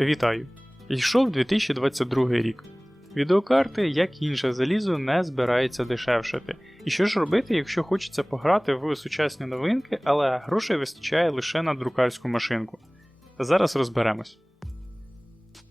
Вітаю! Йшов 2022 рік. Відеокарти, як інше залізо, не збираються дешевшати. І що ж робити, якщо хочеться пограти в сучасні новинки, але грошей вистачає лише на друкарську машинку? Зараз розберемось.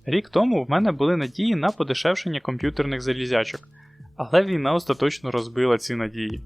Рік тому в мене були надії на подешевшення комп'ютерних залізячок, але війна остаточно розбила ці надії.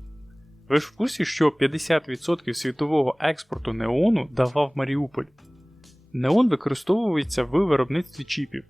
Ви ж в курсі, що 50% світового експорту неону давав Маріуполь. Неон використовується в виробництві чіпів.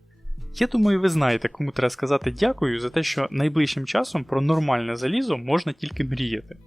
Я думаю, ви знаєте, кому треба сказати дякую за те, що найближчим часом про нормальне залізо можна тільки мріяти.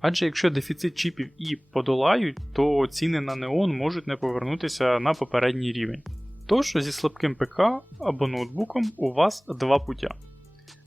Адже якщо дефіцит чіпів і подолають, то ціни на неон можуть не повернутися на попередній рівень. Тож зі слабким ПК або ноутбуком у вас два пуття.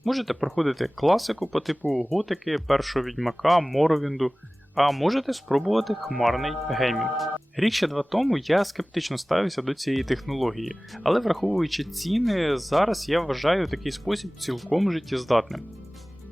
Можете проходити класику по типу готики, першого відьмака, Моровінду, а можете спробувати хмарний геймінг. Рік ще два тому я скептично ставився до цієї технології, але враховуючи ціни, зараз я вважаю такий спосіб цілком життєздатним.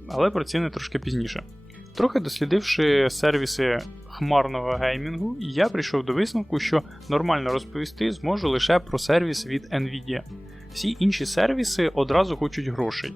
Але про ціни трошки пізніше. Трохи дослідивши сервіси хмарного геймінгу, я прийшов до висновку, що нормально розповісти зможу лише про сервіс від Nvidia. Всі інші сервіси одразу хочуть грошей.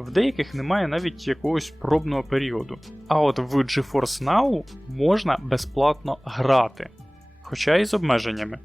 В деяких немає навіть якогось пробного періоду. А от в GeForce Now можна безплатно грати, хоча і з обмеженнями.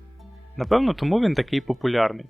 Напевно, тому він такий популярний.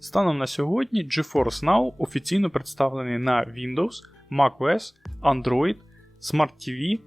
Станом на сьогодні GeForce Now офіційно представлений на Windows, macOS, Android, Smart TV,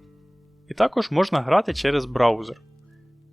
і також можна грати через браузер.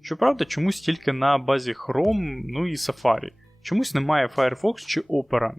Щоправда, чомусь тільки на базі Chrome, ну і Safari. Чомусь немає Firefox чи Opera.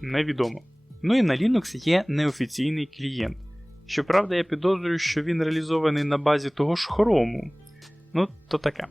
Невідомо. Ну і на Linux є неофіційний клієнт. Щоправда, я підозрюю, що він реалізований на базі того ж Chrome. Ну, то таке.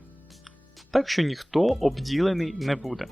Так що ніхто обділений не буде.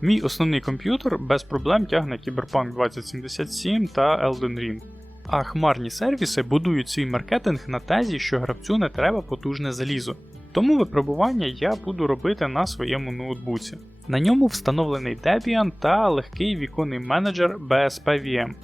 Мій основний комп'ютер без проблем тягне Cyberpunk 2077 та Elden Ring. А хмарні сервіси будують свій маркетинг на тезі, що гравцю не треба потужне залізо. Тому випробування я буду робити на своєму ноутбуці. На ньому встановлений Debian та легкий віконний менеджер BSP-VM.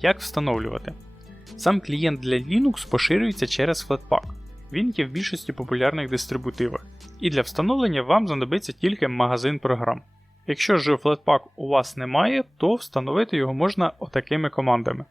Як встановлювати? Сам клієнт для Linux поширюється через Flatpak. Він є в більшості популярних дистрибутивах, і для встановлення вам знадобиться тільки магазин програм. Якщо ж Flatpak у вас немає, то встановити його можна отакими командами.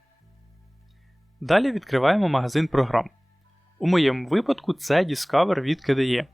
Далі відкриваємо магазин програм. У моєму випадку це Discover від KDE,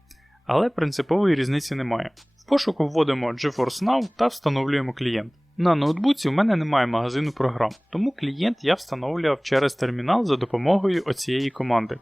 але принципової різниці немає. В пошуку вводимо GeForce Now та встановлюємо клієнт. На ноутбуці у мене немає магазину програм, тому клієнт я встановлював через термінал за допомогою оцієї команди.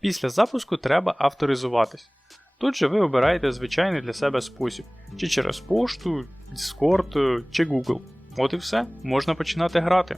Після запуску треба авторизуватись. Тут же ви обираєте звичайний для себе спосіб, чи через пошту, Discord, чи Google. От і все, можна починати грати.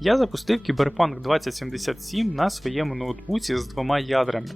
Я запустив Cyberpunk 2077 на своєму ноутбуці з двома ядрами.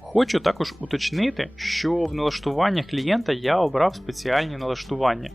Хочу також уточнити, що в налаштуваннях клієнта я обрав спеціальні налаштування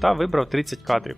та вибрав 30 кадрів.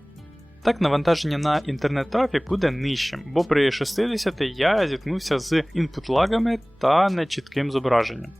Так навантаження на інтернет-трафік буде нижчим, бо при 60 я зіткнувся з інпут-лагами та нечітким зображенням.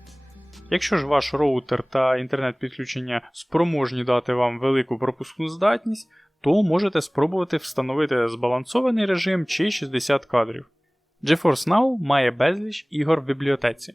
Якщо ж ваш роутер та інтернет-підключення спроможні дати вам велику пропускну здатність, то можете спробувати встановити збалансований режим чи 60 кадрів. GeForce Now має безліч ігор в бібліотеці,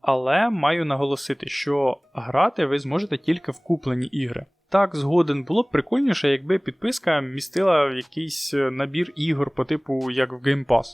але маю наголосити, що грати ви зможете тільки в куплені ігри. Так, згоден було б прикольніше, якби підписка містила якийсь набір ігор по типу як в Game Pass,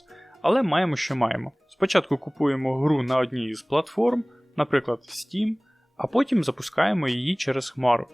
але маємо, що маємо. Спочатку купуємо гру на одній з платформ, наприклад, Steam, а потім запускаємо її через Хмару.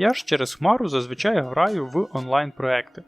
Я ж через Хмару зазвичай граю в онлайн-проекти.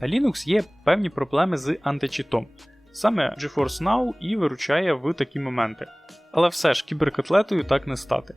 На Linux є певні проблеми з античитом. Саме GeForce Now і виручає в такі моменти. Але все ж кіберкотлетою так не стати.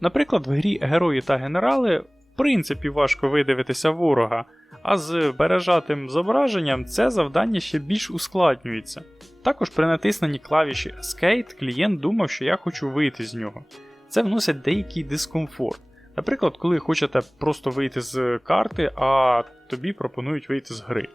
Наприклад, в грі Герої та генерали в принципі важко видивитися ворога, а з бережатим зображенням це завдання ще більш ускладнюється. Також при натисненні клавіші Escape клієнт думав, що я хочу вийти з нього. Це вносить деякий дискомфорт. Наприклад, коли хочете просто вийти з карти, а тобі пропонують вийти з гри.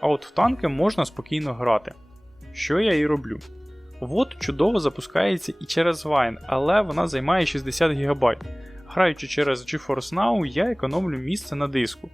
А от в танки можна спокійно грати. Що я і роблю. Вот чудово запускається і через Wine, але вона займає 60 ГБ. Граючи через GeForce Now, я економлю місце на диску,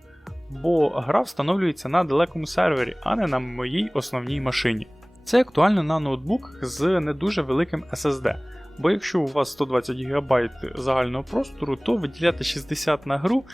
бо гра встановлюється на далекому сервері, а не на моїй основній машині. Це актуально на ноутбуках з не дуже великим SSD. Бо якщо у вас 120 ГБ загального простору, то виділяти 60 на гру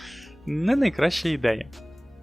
не найкраща ідея.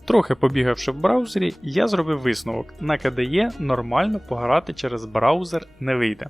Трохи побігавши в браузері, я зробив висновок: на KDE нормально пограти через браузер не вийде.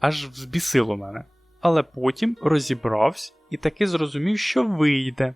Аж взбісило мене. Але потім розібрався і таки зрозумів, що вийде.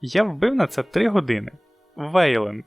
Я вбив на це 3 години. Вейленд.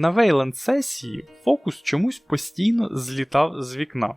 На Вейленд сесії фокус чомусь постійно злітав з вікна.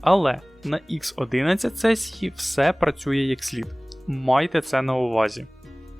Але на X11 сесії все працює як слід. Майте це на увазі.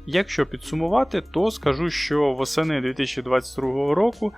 Якщо підсумувати, то скажу, що восени 2022 року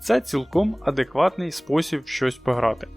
це цілком адекватний спосіб щось пограти.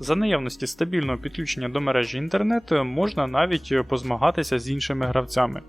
За наявності стабільного підключення до мережі інтернету можна навіть позмагатися з іншими гравцями.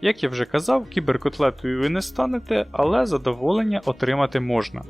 Як я вже казав, кіберкотлетою ви не станете, але задоволення отримати можна.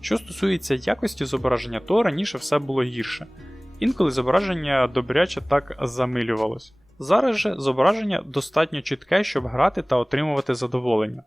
Що стосується якості зображення, то раніше все було гірше. Інколи зображення добряче так замилювалось. Зараз же зображення достатньо чітке, щоб грати та отримувати задоволення.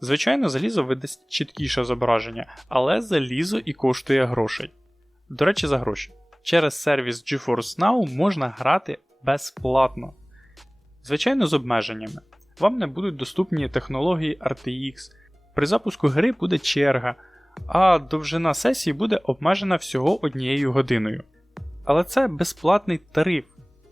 Звичайно, залізо видасть чіткіше зображення, але залізо і коштує грошей. До речі, за гроші. Через сервіс GeForce Now можна грати безплатно. Звичайно, з обмеженнями. Вам не будуть доступні технології RTX, при запуску гри буде черга, а довжина сесії буде обмежена всього однією годиною. Але це безплатний тариф,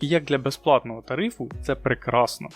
і як для безплатного тарифу це прекрасно.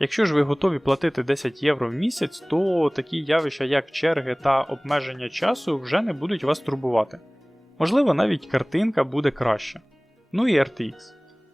Якщо ж ви готові платити 10 євро в місяць, то такі явища, як черги та обмеження часу, вже не будуть вас турбувати. Можливо, навіть картинка буде краща. Ну і RTX.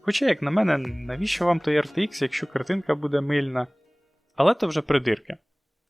Хоча, як на мене, навіщо вам той RTX, якщо картинка буде мильна? Але то вже придирки.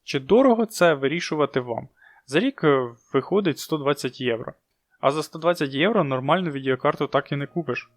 Чи дорого це вирішувати вам? За рік е, виходить 120 євро. А за 120 євро нормальну відеокарту так і не купиш.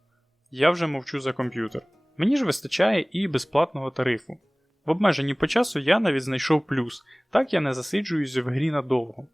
Я вже мовчу за комп'ютер. Мені ж вистачає і безплатного тарифу. В обмеженні по часу я навіть знайшов плюс, так я не засиджуюсь в грі надовго.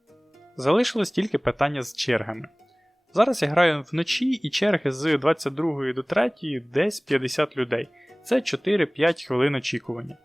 Залишилось тільки питання з чергами. Зараз я граю вночі і черги з 22 до 3 десь 50 людей. Це 4-5 хвилин очікування.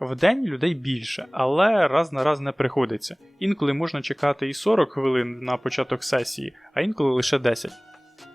Вдень людей більше, але раз на раз не приходиться. Інколи можна чекати і 40 хвилин на початок сесії, а інколи лише 10.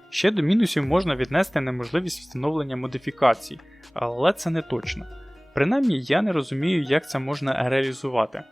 Ще до мінусів можна віднести неможливість встановлення модифікацій, але це не точно. Принаймні я не розумію, як це можна реалізувати.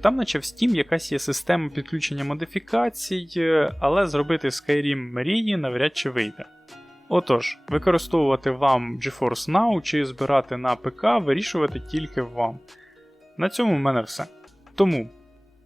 Там, наче в Steam якась є система підключення модифікацій, але зробити Skyrim мрії навряд чи вийде. Отож, використовувати вам GeForce Now чи збирати на ПК, вирішувати тільки вам. На цьому в мене все. Тому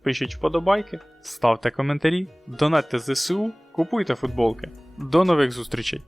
пишіть вподобайки, ставте коментарі, донатьте ЗСУ, купуйте футболки. До нових зустрічей!